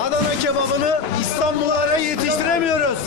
Adana kebabını İstanbullara yetiştiremiyoruz.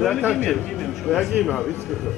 Veya giymeyelim. Veya abi hiç sıkıntı yok.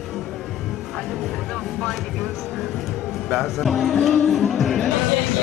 Ben sana...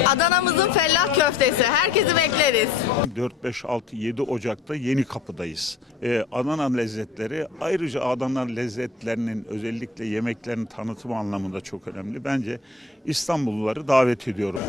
Adana'mızın fellah köftesi. Herkesi bekleriz. 4, 5, 6, 7 Ocak'ta Yeni Kapı'dayız. Ee, Adana lezzetleri ayrıca Adana lezzetlerinin özellikle yemeklerin tanıtımı anlamında çok önemli. Bence İstanbulluları davet ediyorum.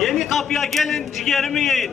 Yeni kapıya gelin ciğerimi yiyin.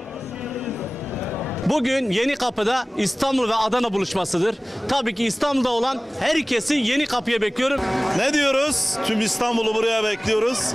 Bugün Yeni Kapı'da İstanbul ve Adana buluşmasıdır. Tabii ki İstanbul'da olan herkesi Yeni Kapı'ya bekliyorum. Ne diyoruz? Tüm İstanbul'u buraya bekliyoruz.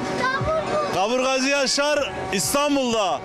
Kaburgacı Yaşar İstanbul'da.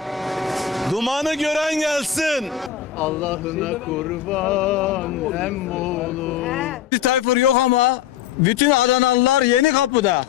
Dumanı gören gelsin. Allah'ına kurban emmoğlu. Bir Tayfur yok ama bütün Adanalılar yeni kapıda.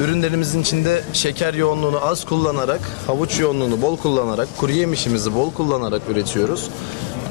Ürünlerimizin içinde şeker yoğunluğunu az kullanarak, havuç yoğunluğunu bol kullanarak, kuru yemişimizi bol kullanarak üretiyoruz.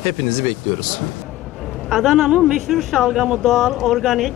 Hepinizi bekliyoruz. Adana'nın meşhur şalgamı doğal, organik.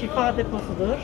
Şifa deposudur.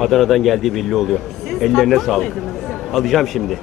Adana'dan geldiği belli oluyor. Siz Ellerine tatlı sağlık. mıydınız? Alacağım şimdi.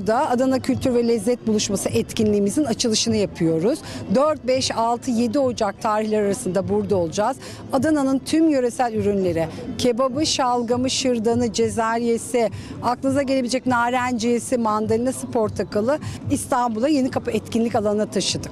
Burada Adana Kültür ve Lezzet Buluşması etkinliğimizin açılışını yapıyoruz. 4, 5, 6, 7 Ocak tarihleri arasında burada olacağız. Adana'nın tüm yöresel ürünleri, kebabı, şalgamı, şırdanı, cezeryesi, aklınıza gelebilecek narenciyesi, mandalinası, portakalı İstanbul'a Yeni Kapı etkinlik alanına taşıdık.